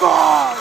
Come on! Yeah!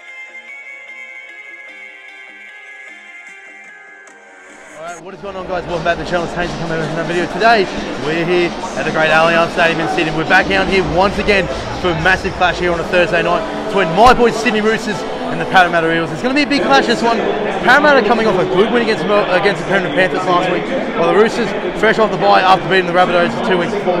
What is going on guys? Welcome back to the channel. It's Hayes coming with another video. Today, we're here at the Great Allianz Stadium in Sydney. We're back out here once again for a massive clash here on a Thursday night between my boys Sydney Roosters and the Parramatta Eels. It's going to be a big clash this one. Parramatta coming off a good win against against the Penrith Panthers last week, while the Roosters fresh off the bye after beating the Rabbitohs two weeks before.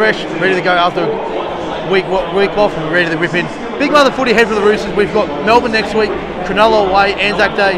Fresh, ready to go after a week week off and we're ready to rip in. Big mother footy ahead for the Roosters. We've got Melbourne next week, Cronulla away, Anzac Day,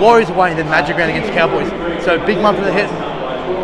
Warriors away, and then Magic Round against Cowboys. So big month ahead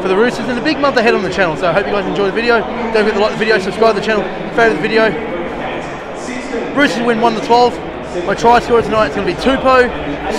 for the Roosters and a big month ahead on the channel. So I hope you guys enjoy the video. Don't forget to like the video, subscribe to the channel, favourite the video. Roosters win 1 to 12. My try scorer tonight is going to be Tupo,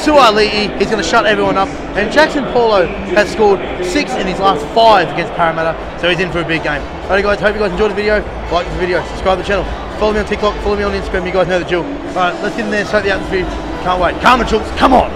Suali'i, he's going to shut everyone up, and Jaxson Paulo has scored six in his last five against Parramatta, so he's in for a big game. Alright guys, hope you guys enjoyed the video, like the video, subscribe to the channel, follow me on TikTok, follow me on Instagram, you guys know the drill. Alright, let's get in there, soak the atmosphere, can't wait. Carmen Schultz, come on!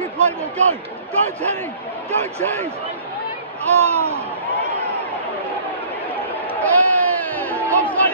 Keep playing, ball. Go! Go, Teddy! Go, Cheese! Oh! Hey! Offside!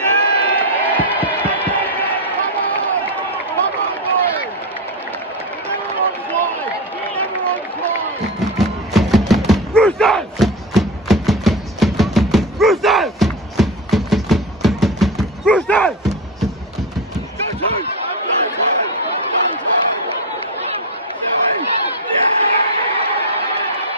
Yeah!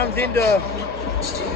runs into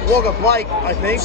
Waqa Blake, I think,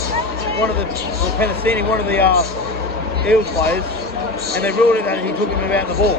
one of the, the Penasini, one of the uh, Eels players, and they ruled it and he took him about the ball.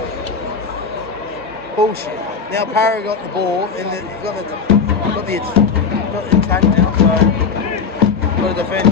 Bullshit. Now Parra got the ball and the, got the got the got the attack now, so got to defend.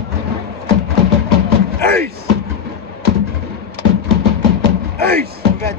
Ace. Ace. We've had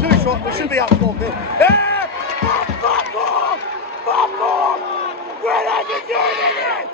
two shots. We should be up four 0 guys are doing it!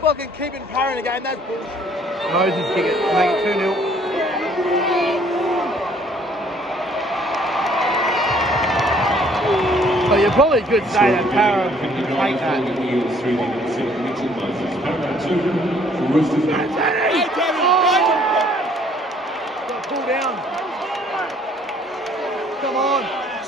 Fucking keeping power in the game, that's bullshit. Moses kick it, make it 2 0. Well, you're probably good say that power take that. That's down!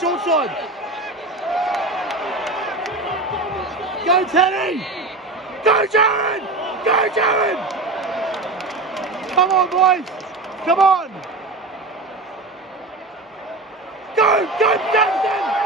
Short side. Go, Teddy. Go, Jared. Go, Jared. Come on, boys. Come on. Go, go, Justin.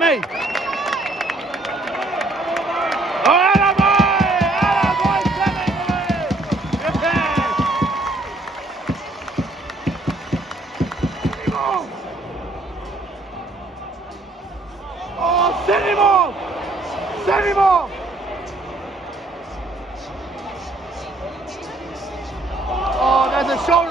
Sammy!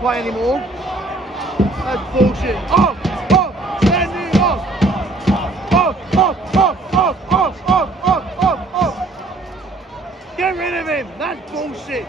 Play anymore. That's bullshit. Him! That's bullshit!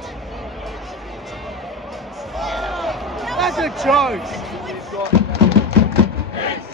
That's a joke!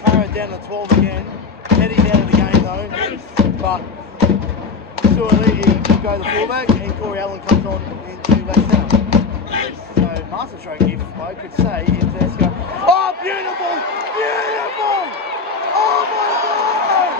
Parra down to 12 again. Teddy's out of the game though. But Suaalii will go the fullback and Corey Allen comes on into left centre. So Masterstroke, if I could say, is let's go. Oh, beautiful! Beautiful! Oh my god!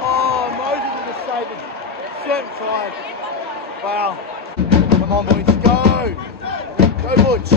Oh, Moses is a saving. Certain side. Wow. Come on, boys, go! Go, Butch!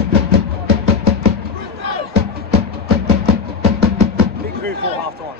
Big crew for half time.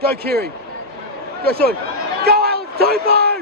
Go, Keary! Go, sorry! Go, Alan Tupou!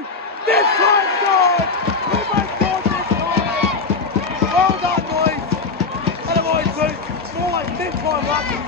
This time, God! We might score this time! Well done, boys! And boy, Luke, more like mid-time lucky.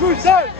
Rousseau!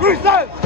Rousseau!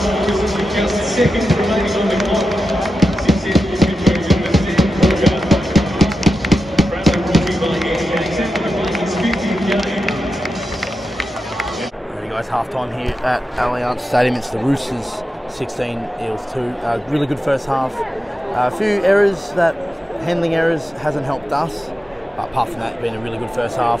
Guys, half time here at Allianz Stadium. It's the Roosters 16, Eels 2. Uh, really good first half. Uh, a few errors that handling errors hasn't helped us, but apart from that, been a really good first half.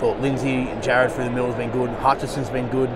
Thought Lindsay and Jared through the middle has been good. Hutchison's been good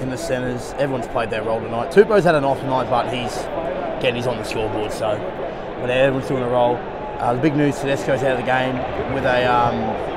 in the centres. Everyone's played their role tonight. Tupou's had an off night, but he's again he's on the scoreboard, so but everyone's doing a role. Uh, the big news: Tedesco's out of the game with a um,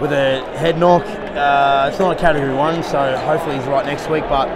with a head knock. Uh, it's not a category one, so hopefully he's right next week. But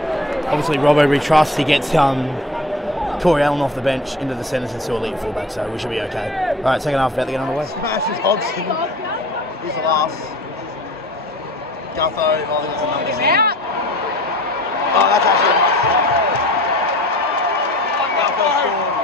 obviously, Robbo we trust he gets um, Corey Allen off the bench into the centres and still elite fullback, so we should be okay. All right, second half about to get underway. Smashes Hodgson. He's the last. Gutho, I think it's a number seven. Oh, that's actually a nice shot. Gutho scored.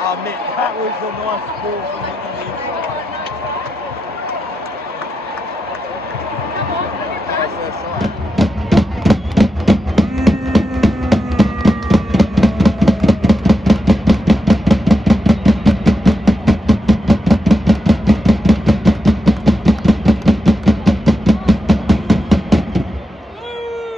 Oh, Mick, that was a nice ball from the inside.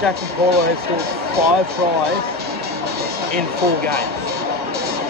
Jaxson Paulo has scored five tries in four games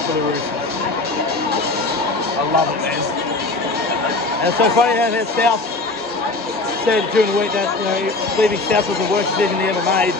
for the Roosters. I love it, man. And it's so funny how that South said during the week that you know leaving South was the worst decision he ever made.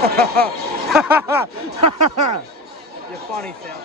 You're funny, South.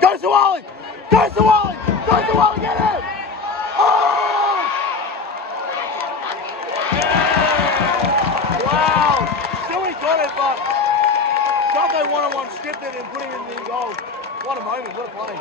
Go to Wally! Go to Wally! Go to Wally! Get it! Oh! It, but Jocko one-on-one stripped it and put him in the goal. What a moment, what a play.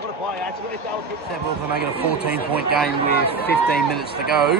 What a play, actually. Was good. Making a 14-point game with 15 minutes to go.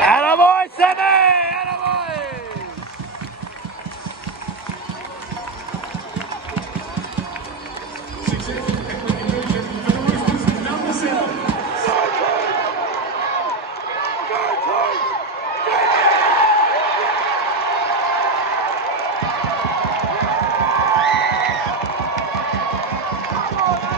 Attaboy, Sammy!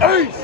Ace!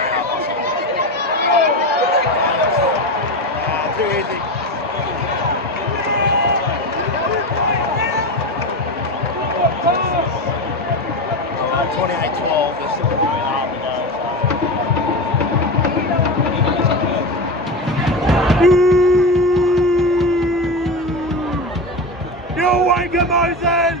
Moses!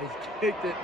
He's kicked it.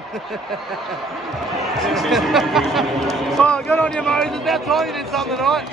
Oh, good on you, Moses. About time you did something tonight.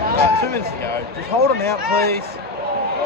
Right, two minutes to. Just hold him out, please.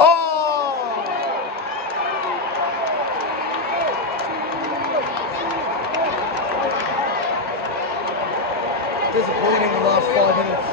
Oh! Disappointing the last five minutes.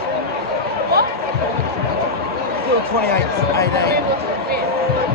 Still 28 to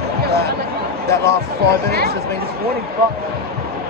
18. That, that last five minutes has been disappointing, but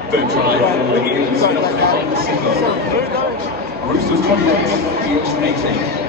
The try for is don't let that sort of mood though. Roosters 28, 28 18.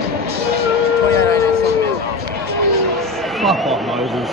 Fuck off, Moses.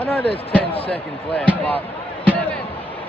I know there's 10 seconds left, but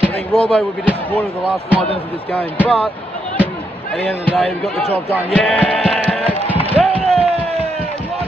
I think Robbo would be disappointed with the last five minutes of this game. But at the end of the day, we got the job done. Yeah! There it is! Win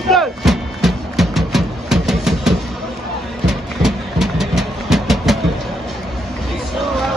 boys!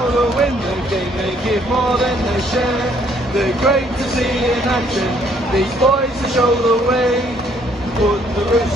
To the they give more than they share. They're great to see in action, these boys will show the way.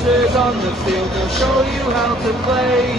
The Roosters on the field, they'll show you how to play.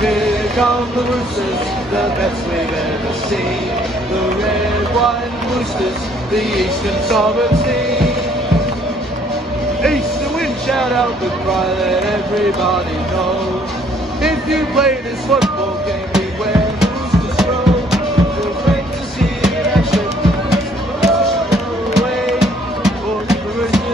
Here come the Roosters, the best we've ever seen. The red, white and Roosters, the Eastern Sovereignty. East to win, shout out the cry, let everybody knows. If you play this football game,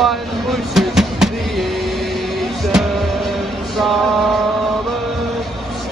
white and Roosters, the Eastern Suburbs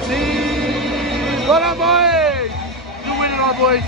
team. What up, boys? Good win tonight, boys.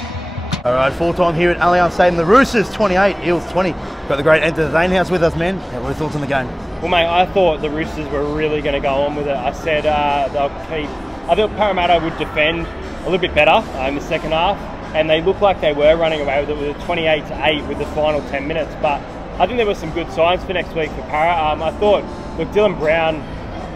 All right, full time here at Allianz Stadium. The Roosters 28, Eels 20. Got the great entertain house with us, man. Yeah, what are your thoughts on the game? Well, mate, I thought the Roosters were really going to go on with it. I said uh, they'll keep. I thought Parramatta would defend a little bit better uh, in the second half, and they looked like they were running away with it with a 28 to 8 with the final 10 minutes. But I think there were some good signs for next week for Parra. Um, I thought, look, Dylan Brown.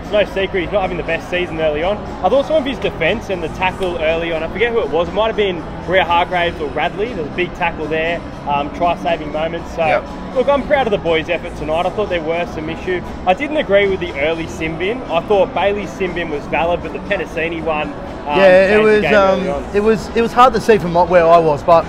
It's no secret he's not having the best season early on. I thought some of his defence and the tackle early on, I forget who it was, it might have been Rhea Hargreaves or Radley. There was a big tackle there, um, try saving moments. So, Yep. look, I'm proud of the boys' effort tonight. I thought there were some issues. I didn't agree with the early sin bin. I thought Bailey's sin bin was valid, but the Penasini one. Um, yeah, it was um, it was it was hard to see from where I was, but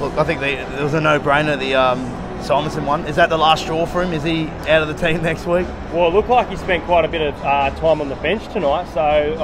look, I think the, it was a no-brainer. The um, Simonsson one is that the last straw for him? Is he out of the team next week? Well, it looked like he spent quite a bit of uh, time on the bench tonight, so uh,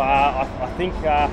I, I think uh,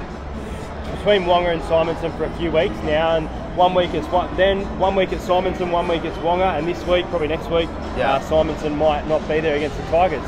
between Waqa and Simonsson for a few weeks now, and one week it's one, then one week it's Simonsson, one week it's Waqa, and this week, probably next week, Yeah. uh, Simonsson might not be there against the Tigers.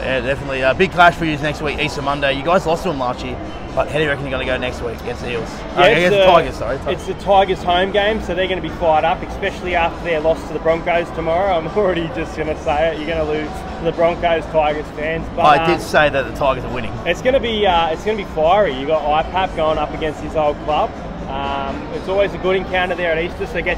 Yeah, definitely. A big clash for you next week, Easter Monday. You guys lost to him last year, but how do you reckon you're going to go next week against the Eels? Uh, it's against the Tigers, sorry. It's the Tigers' home game, so they're going to be fired up, especially after their loss to the Broncos tomorrow. I'm already just going to say it. You're going to lose to the Broncos, Tigers fans. But, I uh, did say that the Tigers are winning. It's going to be uh, it's going to be fiery. You got IPAP going up against his old club. Um, it's always a good encounter there at Easter, so get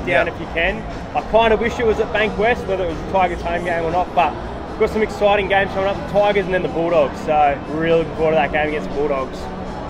down Yeah. if you can. I kind of wish it was at Bankwest, whether it was the Tigers home game or not. But we've got some exciting games coming up: the Tigers and then the Bulldogs. So really looking forward to that game against the Bulldogs.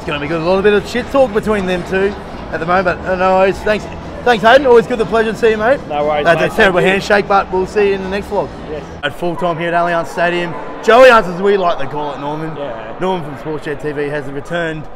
It's going to be good. A little bit of shit talk between them two at the moment. Uh, no worries. Thanks, thanks, Hayden. Always good. The pleasure to see you, mate. No worries, That's mate. a terrible Thank you. handshake, but we'll see you in the next vlog. Yes. At full time here at Allianz Stadium, Joey Arns, as we like to call it, Norman. Yeah. Norman from Sportshed TV has returned.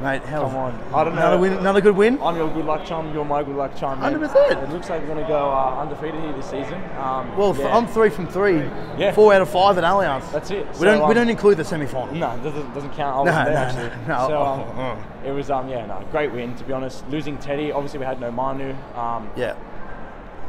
Mate, how Come on. I don't another know. win, another good win. I'm your good luck charm. You're my good luck charm. man. 100%. It looks like we're going to go uh, undefeated here this season. Um, Well, yeah. I'm three from three. Yeah. Four out of five at Allianz. That's it. We So, don't we um, don't include the semi final. No, it doesn't, doesn't count. I No, there no, actually. no. So um, Oh, it was um yeah no great win to be honest. Losing Teddy, obviously we had no Manu. Um, Yeah.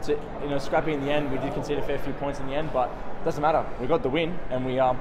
to, you know scrappy in the end. We did concede a fair few points in the end, but it doesn't matter. We got the win and we um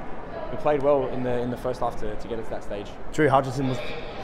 we played well in the in the first half to, to get us to that stage. Drew Hutchison was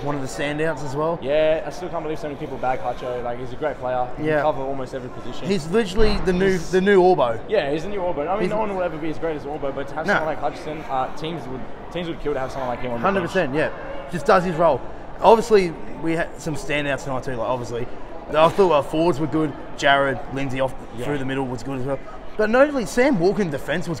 one of the standouts as well. Yeah, I still can't believe so many people bag Hacho. Like he's a great player. He Yeah. can cover almost every position. He's literally the new the new Aubo. Yeah, he's the new Aubo. I mean, He's- no one will ever be as great as Aubo, but to have No. someone like Hutchison, uh, teams would teams would kill to have someone like him on Hundred percent, yeah. Just does his role. Obviously, we had some standouts tonight too. Like obviously, I thought our forwards were good. Jared Lindsay off Yeah. through the middle was good as well. But notably, Sam Walker in defence was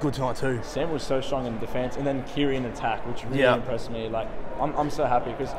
good tonight too. Sam was so strong in defence, and then Keary in attack, which really Yeah. impressed me. Like, I'm, I'm so happy because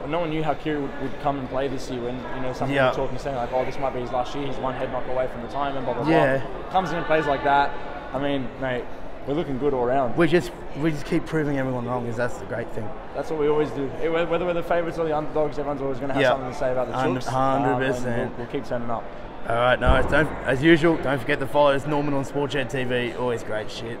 no one knew how Keary would, would come and play this year. When you know some people Yeah. were talking, saying like, "Oh, this might be his last year. He's one head knock away from retirement." Blah blah Yeah. blah. Comes in and plays like that. I mean, mate, we're looking good all around. We just we just keep proving everyone wrong. Is that's the great thing. That's what we always do. Whether we're the favourites or the underdogs, everyone's always going to have Yeah. something to say about the Chooks. hundred Um, percent. We'll, we'll keep turning up. All right, no, don't as usual. Don't forget to follow us, Norman on Sportshed TV. Always great shit.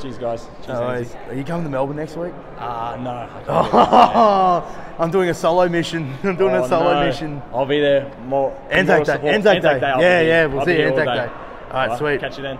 Cheers, guys. Cheers, worries. Are you coming to Melbourne next week? Ah, no. I can't do it. I'm doing a solo mission. I'm doing Oh, a solo no. mission. I'll be there more. Anzac Day. Anzac Day. Yeah, yeah, we'll I'll see you Anzac day. Day. All right, sweet. Catch you then.